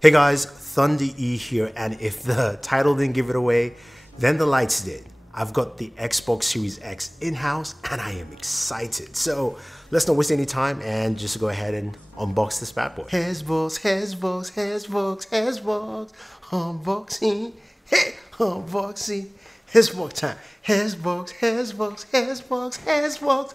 Hey guys, Thunder E here, and if the title didn't give it away, then the lights did. I've got the Xbox Series X in-house and I am excited. So let's not waste any time and just go ahead and unbox this bad boy. Xbox, Xbox, Xbox, Xbox, unboxing, hey, unboxing. Xbox time. Xbox, Xbox, Xbox, Xbox,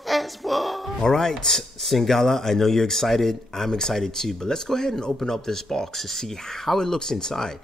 Xbox. All right, Singala, I know you're excited. I'm excited too, but let's go ahead and open up this box to see how it looks inside.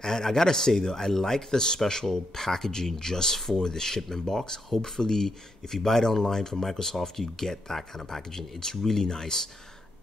And I gotta say though, I like the special packaging just for the shipment box. Hopefully, if you buy it online from Microsoft, you get that kind of packaging. It's really nice.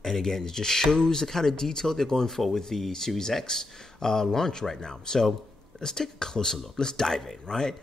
And again, it just shows the kind of detail they're going for with the Series X uh, launch right now. So let's take a closer look. Let's dive in, right?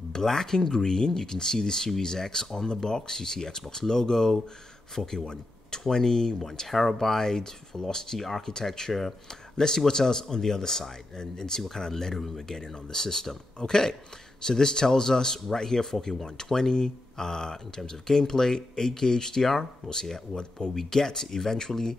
Black and green, you can see the Series X on the box. You see Xbox logo, 4K 120, one terabyte, Velocity architecture. Let's see what's else on the other side and, and see what kind of lettering we're getting on the system. Okay, so this tells us right here 4K 120 uh, in terms of gameplay, 8K HDR. We'll see what, what we get eventually.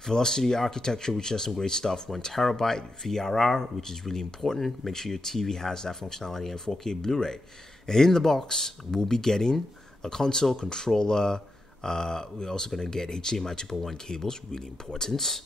Velocity architecture, which does some great stuff. One terabyte VRR, which is really important. Make sure your TV has that functionality and 4K Blu-ray. And in the box, we'll be getting a console controller. Uh, we're also going to get HDMI 2.1 cables, really important.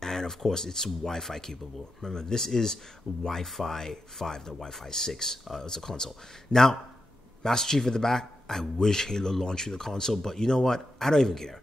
And of course, it's Wi-Fi capable. Remember, this is Wi-Fi 5, the Wi-Fi 6 uh, as a console. Now, Master Chief at the back. I wish Halo launched with the console, but you know what? I don't even care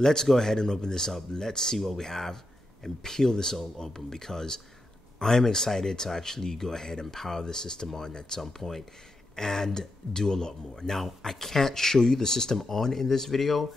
let's go ahead and open this up. Let's see what we have and peel this all open because I'm excited to actually go ahead and power the system on at some point and do a lot more. Now, I can't show you the system on in this video.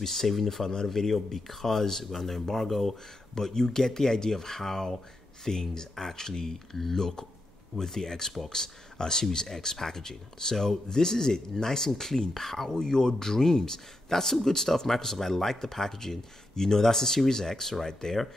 We're saving it for another video because we're under embargo, but you get the idea of how things actually look with the Xbox uh, Series X packaging. So this is it, nice and clean. Power your dreams. That's some good stuff, Microsoft. I like the packaging. You know that's the Series X right there.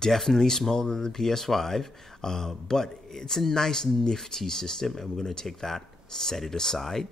Definitely smaller than the PS5, uh, but it's a nice nifty system, and we're going to take that, set it aside,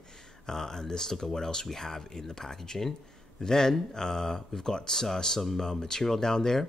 uh, and let's look at what else we have in the packaging. Then uh, we've got uh, some uh, material down there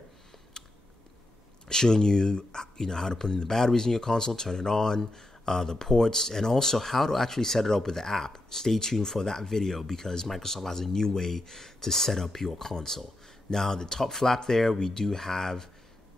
showing you you know how to put in the batteries in your console, turn it on, uh, the ports, and also how to actually set it up with the app. Stay tuned for that video because Microsoft has a new way to set up your console. Now, the top flap there, we do have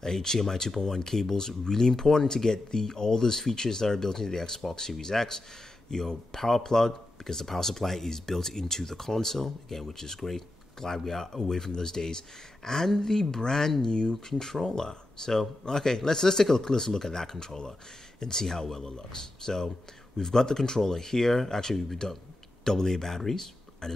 HDMI 2.1 cables. Really important to get the all those features that are built into the Xbox Series X. Your power plug, because the power supply is built into the console, again, which is great glad we are away from those days. And the brand new controller. So, okay, let's let's take a closer look at that controller and see how well it looks. So, we've got the controller here. Actually, we've done double A batteries. I know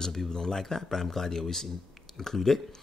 some people don't like that, but I'm glad they always in, include it.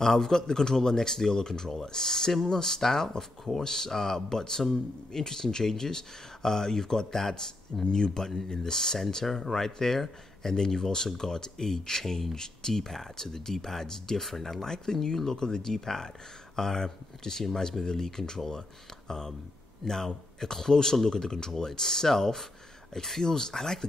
Uh, we've got the controller next to the other controller. Similar style, of course, uh, but some interesting changes. Uh, you've got that new button in the center right there. And then you've also got a changed D-pad. So the D-pad's different. I like the new look of the D-pad. Uh, just reminds me of the Elite controller. Um, now, a closer look at the controller itself it feels i like the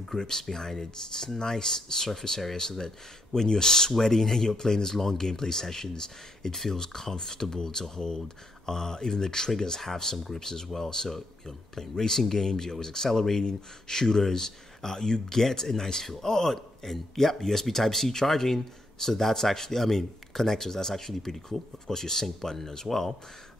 grips behind it. It's nice surface area so that when you're sweating and you're playing these long gameplay sessions it feels comfortable to hold. Uh, even the triggers have some grips as well. So you know playing racing games you're always accelerating shooters uh, you get a nice feel. Oh and yep usb type c charging. So that's actually i mean connectors that's actually pretty cool. Of course your sync button as well.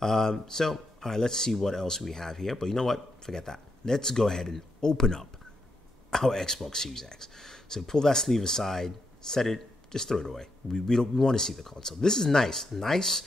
Um, so all right let's see what else we have here. But you know what? Forget that let's go ahead and open up our Xbox Series X. So pull that sleeve aside, set it, just throw it away. We, we, don't, we want to see the console. This is nice, nice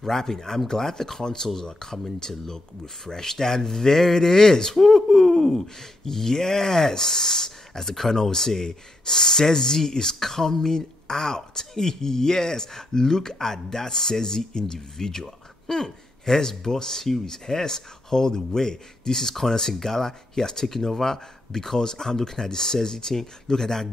wrapping. I'm glad the consoles are coming to look refreshed. And there it is. Woohoo! Yes! As the Colonel would say, Sezi is coming out. yes, look at that Sezi individual. Hmm. Hess Boss Series, Hess all the way. This is Connor Singala. He has taken over because I'm looking at the Sezi thing. Look at that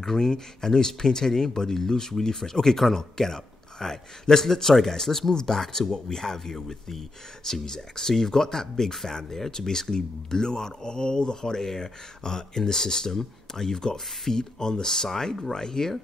green. I know it's painted in, but it looks really fresh. Okay, Colonel, get up. All right, let's let sorry guys, let's move back to what we have here with the Series X. So you've got that big fan there to basically blow out all the hot air uh, in the system. Uh, you've got feet on the side right here,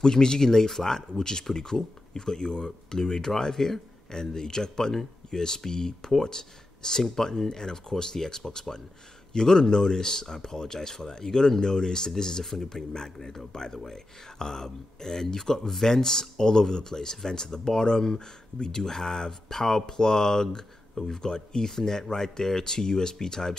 which means you can lay it flat, which is pretty cool. You've got your Blu-ray drive here and the eject button, USB port, sync button, and of course the Xbox button. You're going to notice, I apologize for that. You're going to notice that this is a fingerprint magnet, oh, by the way. Um, and you've got vents all over the place. Vents at the bottom. We do have power plug. We've got Ethernet right there, two USB Type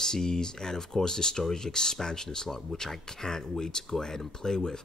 Cs, and of course the storage expansion slot, which I can't wait to go ahead and play with.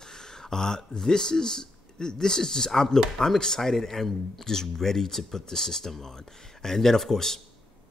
Uh, this is this is just I'm, look. I'm excited and just ready to put the system on, and then of course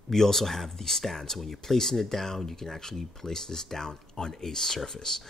we also have the stand. So when you're placing it down, you can actually place this down on a surface.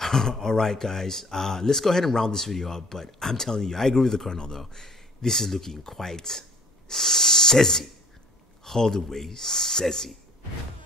All right, guys, uh, let's go ahead and round this video up. But I'm telling you, I agree with the Colonel though. This is looking quite sezzy, all the way sezzy.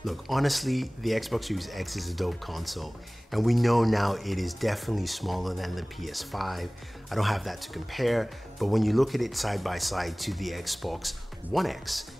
Look, honestly, the Xbox Series X is a dope console, and we know now it is definitely smaller than the PS5. I don't have that to compare, but when you look at it side by side to the Xbox One X,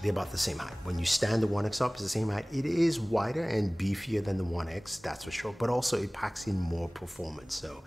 they're about the same height. When you stand the One X up, it's the same height. It is wider and beefier than the One X, that's for sure, but also it packs in more performance. So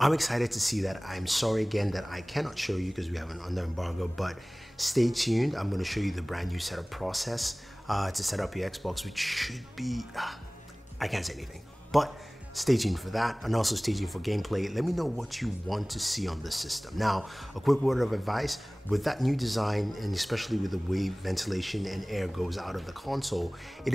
I'm excited to see that. I'm sorry again that I cannot show you because we have an under embargo, but stay tuned. I'm going to show you the brand new setup process uh, to set up your Xbox, which should be, uh, I can't say anything, but Stay tuned for that and also stay tuned for gameplay. Let me know what you want to see on the system. Now, a quick word of advice, with that new design and especially with the way ventilation and air goes out of the console, it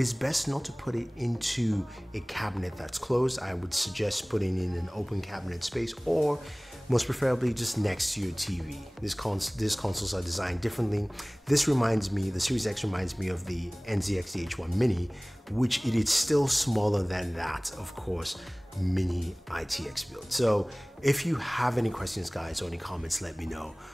is best not to put it into a cabinet that's closed. I would suggest putting in an open cabinet space or most preferably just next to your TV. This cons these consoles are designed differently. This reminds me, the Series X reminds me of the NZXT H1 Mini, which it is still smaller than that, of course, mini ITX build. So if you have any questions, guys, or any comments, let me know.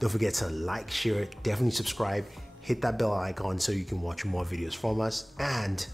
Don't forget to like, share, definitely subscribe, hit that bell icon so you can watch more videos from us, and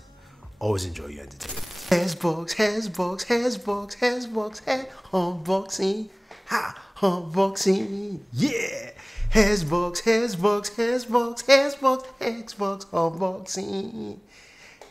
always enjoy your entertainment. Xbox, Xbox, Xbox, Xbox, Xbox, unboxing. Ha! Unboxing, yeah! Xbox, Xbox, Xbox, Xbox, Xbox, unboxing.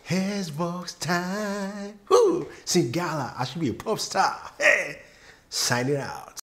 Xbox time. Woo! Singala, I should be a pop star. Hey! Sign it out.